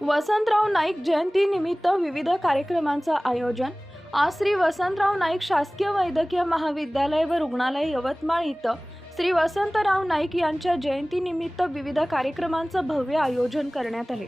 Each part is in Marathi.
वसंतराव नाईक जयंतीनिमित्त विविध कार्यक्रमांचं आयोजन. आज श्री वसंतराव नाईक शासकीय वैद्यकीय महाविद्यालय व रुग्णालय यवतमाळ इथं श्री वसंतराव नाईक यांच्या जयंतीनिमित्त विविध कार्यक्रमांचं भव्य आयोजन करण्यात आले.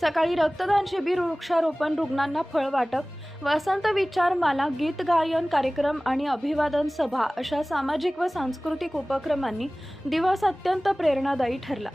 सकाळी रक्तदान शिबिर वृक्षारोपण रुग्णांना फळ वाटप वसंत विचारमाला गीत गायन कार्यक्रम आणि अभिवादन सभा अशा सामाजिक व सांस्कृतिक उपक्रमांनी दिवस अत्यंत प्रेरणादायी ठरला.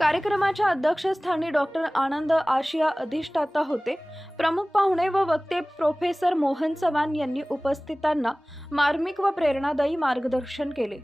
कार्यक्रमाच्या अध्यक्षस्थानी डॉक्टर आनंद आशिया अधिष्ठाता होते. प्रमुख पाहुणे व वक्ते प्रोफेसर मोहन चव्हाण यांनी उपस्थितांना मार्मिक व प्रेरणादायी मार्गदर्शन केले.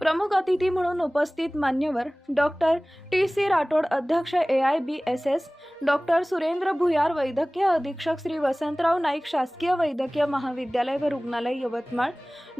प्रमुख अतिथी म्हणून उपस्थित मान्यवर डॉक्टर टी सी राठोड अध्यक्ष A I B S S doctor Surendra Bhuyar वैद्यकीय अधीक्षक श्री वसंतराव नाईक शासकीय वैद्यकीय महाविद्यालय व रुग्णालय Yavatmal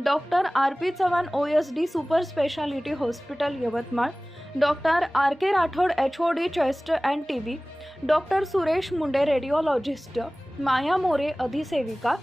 doctor R P Chavan O S D super speciality hospital Yavatmal doctor R K Rathod H O D chest and T B doctor Suresh Munde radiologist Maya More अधिसेविका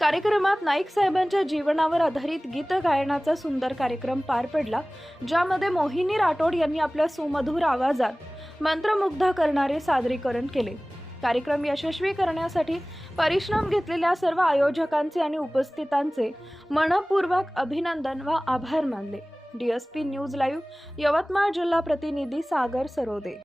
कार्यक्रमात नाईक साहेबांच्या जीवनावर आधारित गीत गायनाचा सुंदर कार्यक्रम पार पडला ज्यामध्ये मोहिनी राठोड यांनी आपल्या सुमधुर आवाजात मंत्रमुग्ध करणारे सादरीकरण केले. कार्यक्रम यशस्वी करण्यासाठी परिश्रम घेतलेल्या सर्व आयोजकांचे आणि उपस्थितांचे मनपूर्वक अभिनंदन व आभार मानले. डीएसपी न्यूज लाईव्ह यवतमाळ जिल्हा प्रतिनिधी सागर सरोदे.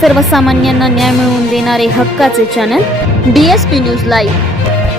सर्वसामान्यांना न्याय मिळवून देणारे हक्काचे channel D S P news live.